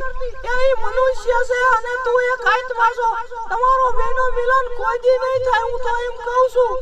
કરતી એ મનુષ્ય છે અને તું એક આત્મા છો તમારો બેનો મિલન કોઈ દી નહીં થાય, હું તો એમ કહું છું.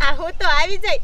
આ હું તો આવી જઈ.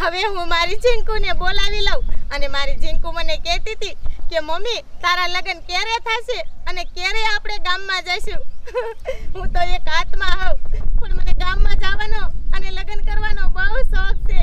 હવે હું મારી ચિંકુને બોલાવી લઉં. અને મારી જીંકુ મને કહેતી હતી કે, મમ્મી, તારા લગ્ન ક્યારે થશે અને ક્યારે આપણે ગામમાં જઈશું? હું તો એક આત્મા હોઉં, પણ મને ગામમાં જવાનો અને લગ્ન કરવાનો બહુ શોખ છે.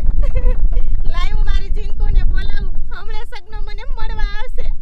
લાય હું મારી જીંકુને બોલાવું, હમણાં સગનો મને મળવા આવશે.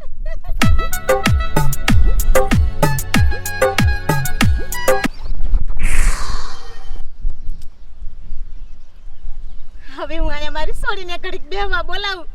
હવે હું અહીંયા મારી સોડીને ઘડીક બેહવા બોલાવું.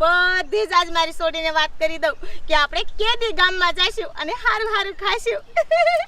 બધી જ આજ મારી સોડીને વાત કરી દઉં કે આપણે કેદી ગામમાં જઈશું અને હારું હારું ખાશું.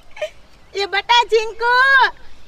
એ બટા જીંકુ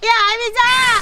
એ આવી જા.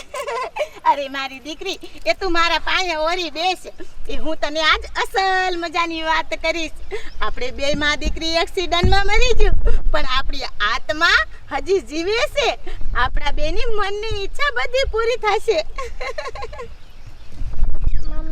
અરે મારી દીકરી એ તું મારા પાસે ઓરી બેસ. એ હું તને આજ અસલ મજાની વાત કરીશ. આપણે બે માં દીકરી એક્સિડન્ટમાં મરી ગયું પણ આપણી આત્મા હજી જીવે છે. આપણા બેની મનની ઈચ્છા બધી પૂરી થશે.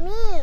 મમ્મી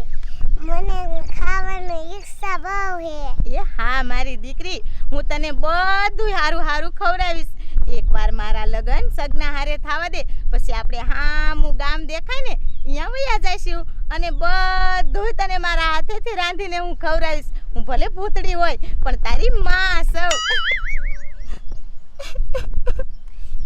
મને ખાવાની ઈચ્છા બહુ હે. એ હા મારી દીકરી હું તને બધું હારું હારું ખવડાવીશ. એકવાર મારા લગન સગના હારે થવા દે પછી આપણે હામું ગામ દેખાય ને અહીંયા વયા જઈશું અને બધું તને મારા હાથેથી રાંધીને હું ખવડાવીશ. હું ભલે ભૂતડી હોય પણ તારી માં સૌ.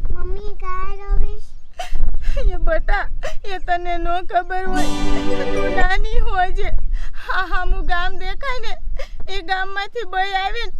મમ્મી રોવીશ? એ બટા એ તને નો ખબર હોય તું નાની હોય છે. હા હા હું ગામ દેખાય ને એ ગામમાંથી બઈ આવીને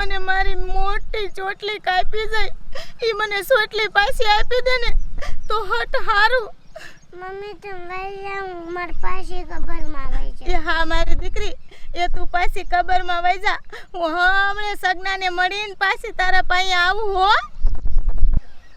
અને મારી મોટી ચોટલી કાપી જાય. એ મને ચોટલી પાછી આપી દે ને તો હટ હારું. મમ્મી તમે વૈયા જાઓ મારી પાસે ખબરમાં આવી છે એ હા મારી દીકરી એ તું પાછી કબરમાં વૈજા જા. હું હમણે સગનાને મળીને પાછી તારા પાસે આવું હો.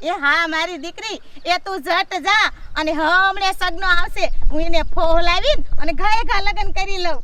એ હા, મારી દીકરી, એ તું જટ જા અને હમણે સગનો આવશે. હું એને ફોલાવીને અને ઘરે ઘા લગ્ન કરી લઉં.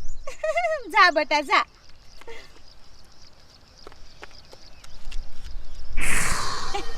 જા બટા, જા.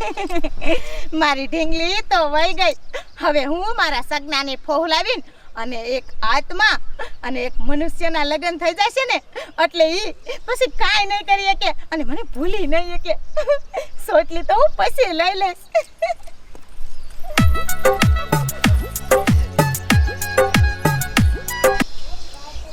મારી ઢીંગલી તો વહી ગઈ. હવે હું મારા સગનાને ફોહલાવીને અને એક આત્મા અને એક મનુષ્યના લગ્ન થઈ જાય છે ને, એટલે ઈ પછી કાંઈ નહીં કરી શકે. અને મને ભૂલી નહીં શકે. સોટલી તો હું પછી લઈ લઈશ.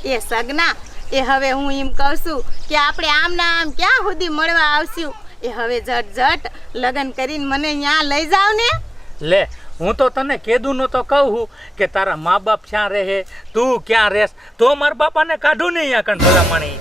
એ સગના, એ હવે હું એમ કહું છું કે આપણે આમના આમ ક્યાં સુધી મળવા આવશું? એ હવે ઝટ ઝટ લગ્ન કરીને મને ત્યાં લઈ જાવ ને. લે હું તો તને કેદું નહોતો તો કહું છું કે તારા મા બાપ ક્યાં રહે? તું ક્યાં રહેશ? તો મારા બાપાને કાઢું નહીં અહીંયા કણ ભલામણી.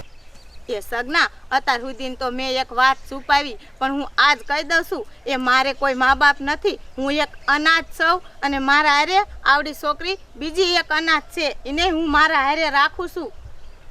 એ સગના અત્યાર સુધી તો મેં એક વાત છુપાવી પણ હું આજ કહી દઉં છું એ મારે કોઈ મા બાપ નથી. હું એક અનાથ છું અને મારા હારે આવડી છોકરી બીજી એક અનાથ છે. એને હું મારા હારે રાખું છું.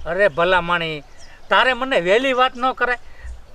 અરે ભલામણી તારે મને વહેલી વાત ન કરાય.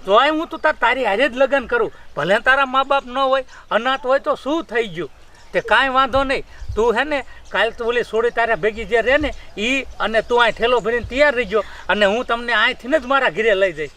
તોય હું તો તાર તારી હારે જ લગ્ન કરું. ભલે તારા મા બાપ ન હોય અનાથ હોય તો શું થઈ ગયું? તે કાંઈ વાંધો નહીં. તું હે ને કાલ તો ઓલી સોડી તારે ભેગી જે રહે ને એ અને તું અહીં ઠેલો ભરીને તૈયાર રહીજો અને હું તમને અહીંથી જ મારા ઘરે લઈ જઈશ.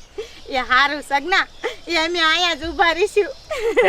એ હારું સગના. એ અમે અહીંયા જ ઊભા રહીશું.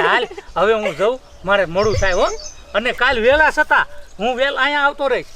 હાલ હવે હું જઉં મારે મોડું થાય હો. અને કાલ વહેલા છતાં હું વેલ અહીંયા આવતો રહીશ.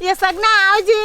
એ સગના આવજે.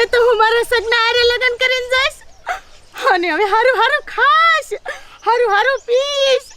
હવે તો હું મારા સગના હારે લગ્ન કરીને જઈશ. અને હવે હારું હારું ખાશ હારું હારું પીશ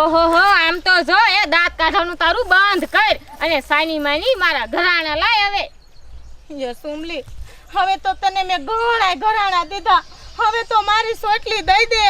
ઓહો હો, આમ તો જો એ દાંત કાઢવાનું તારું બંધ કર. અને સાની માની મારા ઘરાણા લાય હવે. યે સુમલી, હવે તો તને મેં ઘણા ઘરાણા દીધા. હવે તો મારી સોટલી દઈ દે.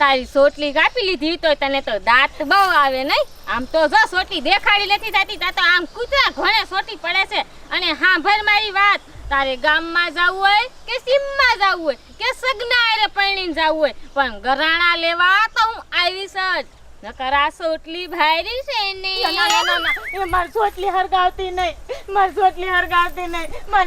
તારી સોટલી કાપી લીધી તો તને તો દાંત બહુ આવે નહીં? આમ તો જો સોટલી દેખાડી નથી થતી તા તો આમ કૂતરા ઘણે સોટી પડે છે. અને હા ભર મારી વાત તારે ગામમાં જવું હોય કે સીમમાં જવું હોય કે સગના આરે પરણીને જવું હોય પણ ગરાણા લેવા તો હું આવીશ જ. નકર આ સોટલી ભાયરી છે ને એ માર સોટલી હરગાવતી નહીં. માર સોટલી હરગાવતી નહીં. માર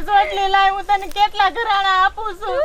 સોટલી લાય હું તને કેટલા ઘરાણા આપું છું.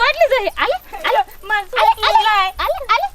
સોટલી જઈ આલે આલે મારી સોટલી લાય આલે આલે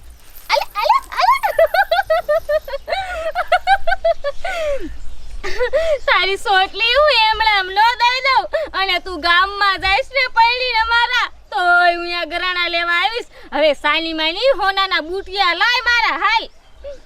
આલે આલે આલે તારી સોટલી હું એમણામ નો દઈ દઉં. અને તું ગામમાં જઈશ ને પૈડીને મારા તો હું અહીંયા ગરાણા લેવા આવીશ. હવે સાની માની હોનાના બુટિયા લાય મારા, હાલ.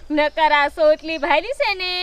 નકર આ સોટલી ભારી છે ને.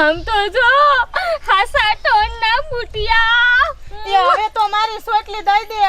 આમ તો જો હાસા ટોનના બુટિયા. હવે તો મારી સોટલી દઈ દે.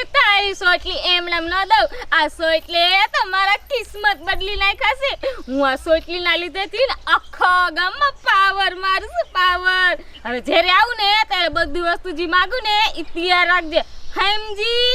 એ તારી સોટલી એમનેમ ન દઉં. આ સોટલે તમારા કિસ્મત બદલી નાખાશે હું આ સોટલી ના લીધેથી આખા ગામમાં પાવર મારું પાવર. હવે જ્યારે આવું ને ત્યારે બધી વસ્તુ જે માગું ને એ તૈયાર રાખજે. હેમજી.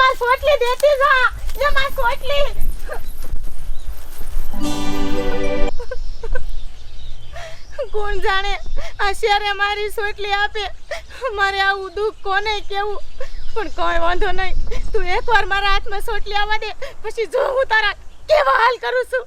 મારી સોટલી દેતી જા. મારી સોટલી. કોણ જાણે આ શેરે મારી સોટલી આપે? મારે આવું દુઃખ કોને કેવું? પણ કોઈ વાંધો નહીં. તું એકવાર મારા હાથમાં સોટલી આવવા દે, પછી જો હું તારા કેવા હાલ કરું છું.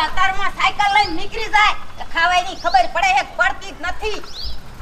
અત્યારમાં સાયકલ લઈને નીકળી જાય, તો ખાવાની ખબર પડે પડતી જ નથી.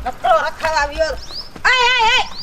નકરો રખાવા આવ્યો. આય આય આય.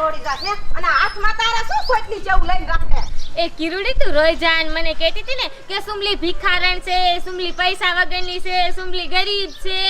તોડી જાશે અને હાથમાં તારા શું ખોટલી જેવું લઈને રાખે? એ કિરુડી તું રોઈ જાન મને કહેતી હતી ને કે સુમલી ભિખારણ છે સુમલી પૈસા વગરની છે સુમલી ગરીબ છે.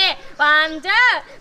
આમ જો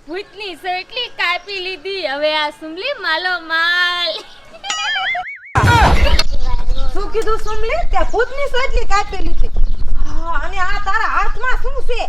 ભૂતની એટલી કાપી લીધી. હવે આ સુમલી માલો માલ. શું કીધું સુમલી કે ભૂતની સોટલી કાપી લીધી. અને આ તારા હાથમાં શું છે?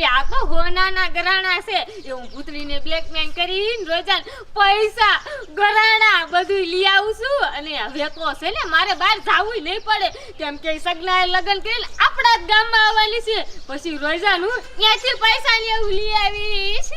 એ આ તો ગોનાના ગરાણા છે. એ હું પુતળીને બ્લેકમેન કરીને રોજાન પૈસા ગરાણા બધું લઈ આવું છું. અને હવે તો છે ને મારે બહાર જાવું નહીં પડે. કેમ કે સગનાએ લગ્ન કરીને આપણા જ ગામમાં આવવાની છે. પછી રોજાન હું ત્યાંથી પૈસા લેવું લઈ આવીશ.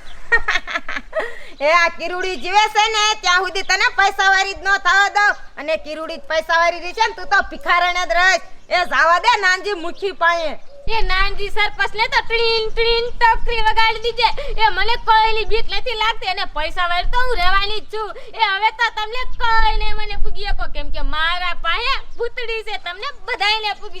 એ આ કિરુડી જીવે છે ને ત્યાં સુધી તને પૈસા વાળી જ ન થવા દઉં. અને કિરુડી જ પૈસા વાળી રહી છે ને તું તો ભિખારણ જ રહીશ. એ જાવા દે નાનજી મુખી પાયે એ નાનજી સરપસ ને તો ટ્રીન ટ્રીન ટપકરી વગાડી દીજે. એ મને કોઈલી બીક નથી લાગતી અને પૈસા વાળી તો હું રહેવાની જ છું. એ હવે તો તમને કોઈ ને મને પૂગી શકો. કેમ કે મારા પાસે પૂતળી છે. તમને બધાયને પૂગી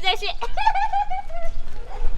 જશે.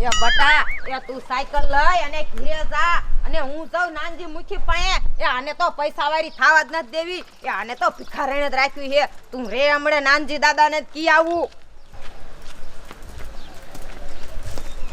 એ બટા એ તું સાયકલ લઈ અને ઘીરે જા. અને હું જાઉં નાનજી મુખી પાસે. એ આને તો પૈસા વાળી થવા જ નથી દેવી. એ આને તો ભિખારણ જ રાખ્યું છે. તું રે હમણે નાનજી દાદાને કી આવું.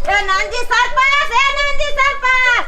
એ નાનજી સરપંચ એ નાનજી સરપંચ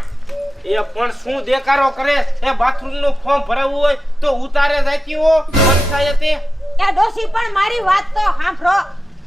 એ પણ શું દેકારો કરે? એ બાથરૂમનું ફોર્મ ભરાવવું હોય તો ઉતારે જાતી હો પંચાયતે એ ડોશી પણ મારી વાત તો સાંભળો.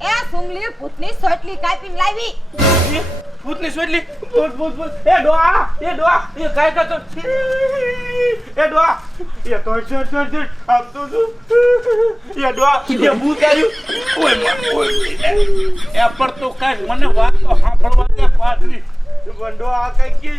એ સુંગલી ભૂતની સોટલી કાપીને લાવી. ભૂતની સોટલી? ભૂત ભૂત ભૂત. એ ડોઆ એ ડોઆ એ કાય કા તો એ ડોઆ એ તો ચડ ચડ ચડ આમ તો શું? એ ડોઆ એ ભૂત આવ્યું. ઓયમાં, ઓય એ પર તો કાંઈ મને વાત તો સાંભળવા દે પાદરી કઈ કે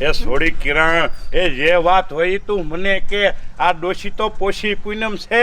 એ સોડી કિરણ એ જે વાત હોય તું મને કે. આ ડોશી તો પોશી પૂનમ છે.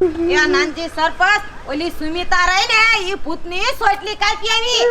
એ નાનજી સરપંચ ઓલી સુમિતા રહી ને ઈ ભૂતની સોટલી કાપી આવી.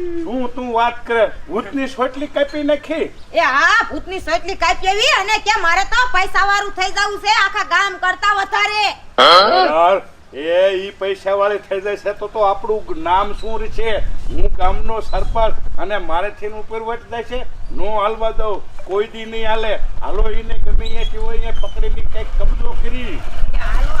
શું તું વાત કરે? ભૂતની સોટલી કાપી નાખી? એ હા ભૂતની સોટલી કાપી આવી અને કે મારે તો પૈસા વાળું થઈ જવું છે આખા ગામ કરતા વધારે. યાર એ ઈ પૈસા વાળી થઈ જશે તો તો આપણું નામ શું છે? હું ગામનો સરપંચ અને મારેથી ઉપર વટ છે. નો હાલવા દઉં. કોઈ દી નહીં હાલે. હાલો ઈને ગમે એ હોય એ પકડીને કંઈક કબજો કરી. હાલો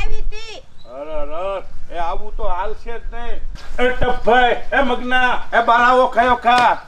આવી હતી અરે અરે એ આવું તો હાલશે જ નહીં એ ટપભાઈ એ મગના એ બારાવો કયો ખા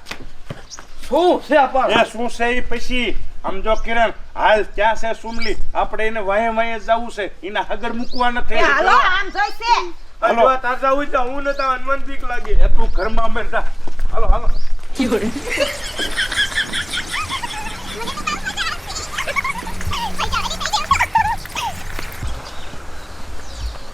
શું છે એ શું છે એ પછી સમજો કિરણ હાલ ક્યાં છે સુમલી? આપણે એને વાહે વાહે જવું છે. એના હગર મૂકવા નથી. હાલો આમ જોઈશે હાલો. હાલો તાજા હોય હું ને તા હનુમાન બીક લાગે. તું ઘરમાં બેઠા. હાલો હાલો.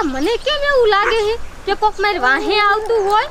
આ મને કેમ એવું લાગે છે કે કોક મારી વાહે આવતું હોય?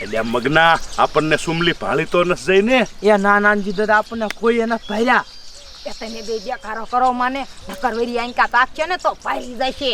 એટલે મગના આપણને સુમલી ભાળી તો નસ જઈ ને એ ના નાનજી દાદા આપણને કોઈ એના ભર્યા કે તમે બે દેખાડો કરો મને નકર વેરી આંકા તાકશે ને તો પાઈ જશે.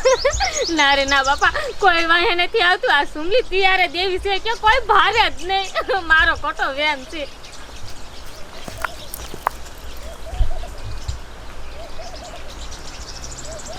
ના રે ના બાપા કોઈ વાહે નથી આવતું. આ સુમલી તિયારે દેવી છે કે કોઈ ભારે જ નહીં. મારો ખોટો વેમ છે.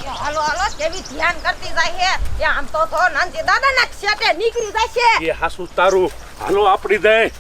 હાલો હાલો, કેવી ધ્યાન કરતી જાય છે આમ તો તો નાનજી દાદા ના ક્ષેત્રે નીકળી જાય છે. એ હાસુ તારું, હાલો આપડી દે.